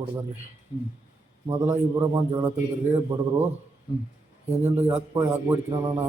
ಬಡ್ದಾರ್ರಿ ಹ್ಞೂ ಮೊದಲ ಇಬ್ಬರು ಬಂದು ಜಗಳ ತೆಗೆದ್ರಿ ಬಡಿದ್ರು. ಹಿಂದಿಂದ ಯಾಕಪ್ಪ ಯಾಕೆ ಬಡಿತೀನಿ ಅಣ್ಣ?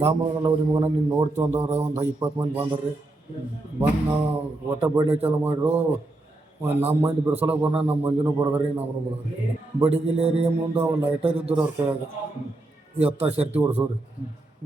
ದಾಮಲ್ಲ ಅವ್ರ ಮಗನ ನೀನು ನೋಡ್ತೀವಿ ಅಂದವ್ರ ಒಂದು ಇಪ್ಪತ್ತು ಮಂದಿ ಬಂದ್ರಿ. ಬಂದು ನಾವು ಒಟ್ಟ ಬಡ್ಲಿ ಚಾಲು ಮಾಡ್ರು ನಮ್ಮ ಮಂದಿ ಬಿಡ್ಸಲಕ್ಕೆ ಬಂದ ನಮ್ಮ ಮಂದಿನೂ ಬಡದ್ರಿ ನಾವು ಬಡದ್ರಿ. ಬಡಿಗಿಲ್ಲ ರೀ ಮುಂದೆ ಅವು ಲೈಟರ್ ಇದ್ದರು ಅವ್ರ ಕೈಯಾಗ. ಎತ್ತ ಶರ್ತಿ ಹೊಡ್ಸೋರಿ.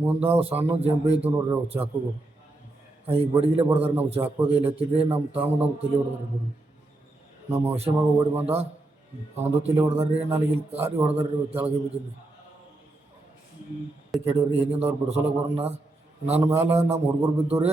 ಮುಂದೆ ಅವು ಸಣ್ಣ ಜಂಬೆ ಇದ್ದು ನೋಡ್ರಿ ಅವು ಚಾಕುಗಳು. ಈಗ ಬಡಿಗಿಲೆ ಬಡ್ದಾರ ನಾವು ಚಾಕು ಎಲ್ಲಿ ಎತ್ತಿದ್ರಿ ನಮ್ಮ ತಾವು ನಮ್ಮ ತಲೆ ಹೊಡೆದ್ರಿ ನಮ್ಮ ಮಗ ಓಡಿ ಬಂದ. ಒಂದು ತಲೆ ಹೊಡೆದ್ರಿ ನನಗೆ ಇಲ್ಲಿ ಕಾಲಿ ಹೊಡೆದ್ರಿ, ಕೆಳಗೆ ಬಿದ್ದೀನಿ ಕೆಡವ್ರಿ ಹಿಂದಿಂದ ಅವ್ರು ಬಿಡ್ಸಲಕ್ಕೆ ಬರೋಣ ನನ್ನ ಮೇಲೆ ನಮ್ಮ ಹುಡುಗರು ಬಿದ್ದು ರೀ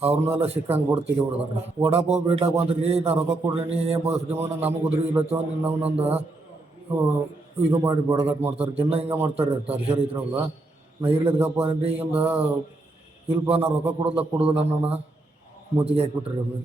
ಅವ್ರನ್ನೆಲ್ಲ ಸಿಕ್ಕಂಗೆ ಬಿಡ್ತೀವಿ ಹೊಡೆದ್ರಿ ವಡಾಪಾವ್ ಬೇಟಾಗ ಬಂದ್ರಿ, ನಾ ರೊಕ್ಕ ಕೊಡ್ರಿ ನಮಗೆ ಉದ್ರಿ ಇಲ್ಲತ್ತೋ ನಿನ್ನ ನಂದು ಇದು ಮಾಡಿ ಬಡದಾಟ ಮಾಡ್ತಾರೆ. ದಿನ ಹಿಂಗೆ ಮಾಡ್ತಾರೆ ಟಾರ್ಚರ್ ಇದ್ರಲ್ಲ ನಾ ಇರ್ಲಿದ್ದಪ್ಪ ಅಂದ್ರೆ ಹಿಂದ ಇಲ್ಪ ನಾ ರೊಕ್ಕ ಕೊಡೋದ್ಲ ಕೊಡೋದಿಲ್ಲ ನನ್ನ ಮುತ್ತಿಗೆ ಹಾಕ್ಬಿಟ್ರಿ. ಅದು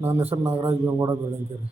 ನನ್ನ ಹೆಸರು ನಾಗರಾಜ್ ಬೆಂಗೋಡ ಬೆಳಂಕೇರಿ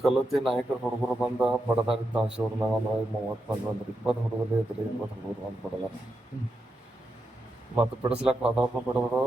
ಕಲತಿ ನಾಯಕರ ಹುಡುಗರು ಬಂದ ಬಡದಾಗ ತಾಸೂರು ನಾವು ಮೂವತ್ತು ಮಂದಿ ಬಂದ್ರಿ. ಇಪ್ಪತ್ತು ಹುಡುಗರು ಐತ್ರಿ ಇಪ್ಪತ್ತು ಹುಡುಗರು ಬಂದು ಬಡದ ಮತ್ತು ಬಿಡಿಸ್ಲಕ್ಕ ಅದೊಬ್ಬ ಬಡವರು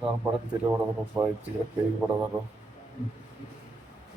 ನಾನು ಬಡಕ್ ತಿರಿ ಹೊಡೆದ್ರು ಇಚ್ಚಿಗೆ ಕೈಗೆ ಬಡವರು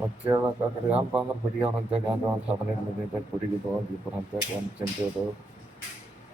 ಮತ್ತೆ ಕೇಳಕ್ಕೆ ಆ ಕಡೆ ಅಂದ್ರೆ ಬಿಡಿಯವ್ರ ಅಂತ ಗಾಂಧಿ ಒಂದು ಹದಿನೈದು ಮಂದಿ ಅಂತ ಬಿಡಿಗಿದ್ದು ಒಂದು ಇಬ್ಬರು ಅಂತ ಒಂದು ಚಿಂತೆ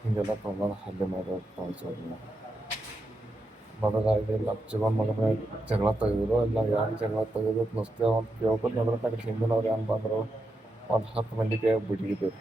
ಹಿಂಗೆಲ್ಲ ಪ್ರಮಾಣ ಹಲ್ಲೆ ಮಾಡಿ ತಾಸೂರು ಬಡದಾಗಿ ಲಕ್ಷಗೊಂದು ಮಗನ ಜಗಳ ತೆಗೆದ್ರು, ಇಲ್ಲ ಯಾರು ಜಗಳ ತೆಗೆದು ನುಸ್ತೆ ಒಂದು ಕೇಳ್ಕೊಂಡು ನೋಡ್ರೆ ಹಿಂದಿನವ್ರು ಏನು ಬಂದರು, ಒಂದು ಹತ್ತು ಮಂದಿಗೆ ಅದರ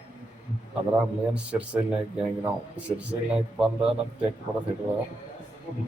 ಅದ್ರಾಗ ಮೇನ್ ಸಿರ್ಸಿಲ್ ನಾಯ್ಕ ಗ್ಯಾಂಗ್ ನಾವು. ಸಿರ್ಸಿಲ್ ನಾಯ್ಕ ಬಂದ ನಮ್ಮ ಟೇಕ್ ಬಡೋದು ಹಿಡಿದ,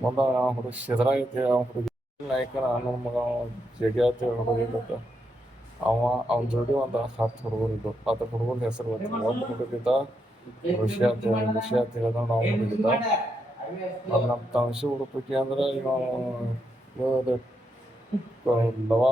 ಮುಂದೆ ಆ ಹುಡುಗ ಸಿದ್ರ ಐತಿ ಆ ಹುಡುಗ ನಾಯ್ಕನ ಅಣ್ಣನ ಮಗ ಜಗಿ ಐತಿ ಹುಡುಗ ಅವ, ಅವ್ನ ಜೋಡಿ ಒಂದು ಹತ್ತು ಹುಡುಗರು ಇದ್ದು ಹತ್ತು ಹುಡುಗರ ಹೆಸರು ಒಂದು ಹುಡುಗಿದ್ದ ಋಷಿ ಅಂತ ಋಷಿ ಅಂತ ಹೇಳಿದ ನಾವು ಹುಡುಗಿದ್ದ ಅದು ನಮ್ಮ ತಮಸಿ ಹುಡುಕಿ ಅಂದ್ರೆ ಇವ ಇವ್ದು ಲವ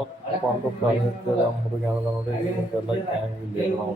ಕೊಂಡು ಕಾಲೇಜ್ ಹುಡುಗ ನೋಡಿ ಇದೆಲ್ಲ ಗ್ಯಾಂಗ್ ಇಲ್ಲಿ ನಾವು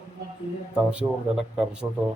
ತಮಸಿ ಹುಡುಗೆಲ್ಲ ಕರ್ಸೋದು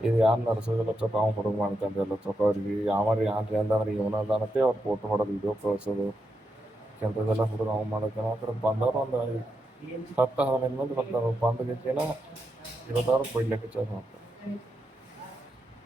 ಇದು ಯಾರು ನಡ್ಸೋದಿಲ್ಲ ಚೊಕ್ಕ ಅವ್ನು ಹುಡುಗ ಮಾಡ್ತಾನೆ ಎಲ್ಲ ಚೊಕ್ಕ ಅವ್ರಿಗೆ ಯಾವ್ರಿ ಯಾನ್ರಿ ಅಂದ್ರೆ ಇವನದಾನತೆ ಅವ್ರು ಫೋಟೋ ಹೊಡೋದು ವಿಡಿಯೋ ಕಳ್ಸೋದು. ಕೆಂಪದೆಲ್ಲ ಹುಡುಗ ಅವ್ನು ಮಾಡ್ಕೊಂಡು ಆ ಬಂದವ್ರು ಒಂದು ಹತ್ತು ಹದಿನೈದು ಮಂದಿ ಬರ್ತಾರೆ ಬಂದ ಗತಿನ ಇವತ್ತಾರು ಬಿಡ್ಲಿಕ್ಕೆ ಚಾಲು ಮಾಡ್ತಾರೆ.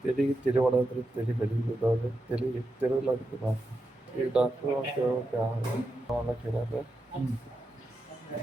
ತೆಲಿಗೆ ತೆಲಿ ಹೊಡೆದ್ರಿ ತೆಲಿ ಬೆಲಿ ಬಿದ್ದವ್ರಿ ತೆಲಿ ತಿರುಗ್ಲಾಗ್ತದ ಈಗ ಡಾಕ್ಟ್ರು ಅವನ್ನ ಕೇಳ್ಯಾರ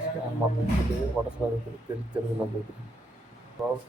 ಸ್ಕ್ಯಾನ್ ಮಾಡಿ ಹೊಡೆಸ್ಲಾಗೈತ್ರಿ ತೆಲಿ ತಿರುಗ್ಲಾಗೈತ್ರಿ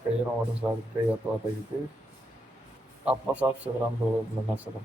ಕೈಯನ್ನು ಹೊಡೆಸ್ಲಾಗ ಕೈ ಅಥವಾ ತೆಗಿತಿ ಅಪ್ಪ ಸಾಕ್ಷಿ ಸಿದ್ರಾಮ್ ನನ್ನ ಹೆಸರು